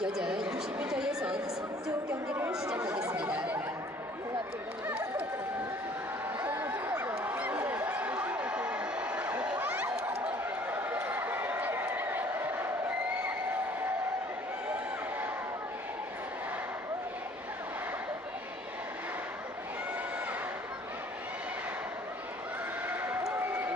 여자 60m 예선 선조 경기를 시작하겠습니다.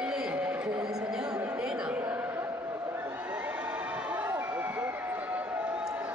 일레인 고은소녀 레나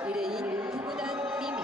1레인 구구단 미미.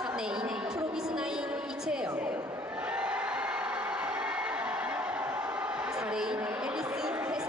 3레인 프로미스나인 이채영. 4레인 앨리스 혜성.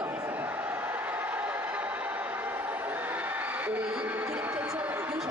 5레인 드림캐쳐 유현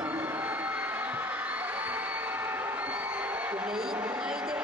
6레인 아이들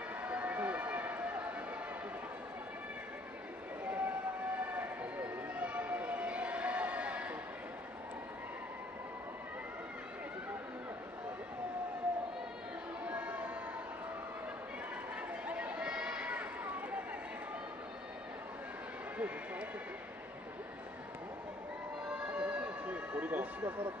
고리가 씨가 살았다.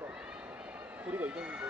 고리가 이 정도.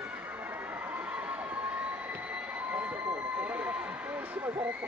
오 씨발 살았다.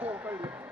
어 빨리.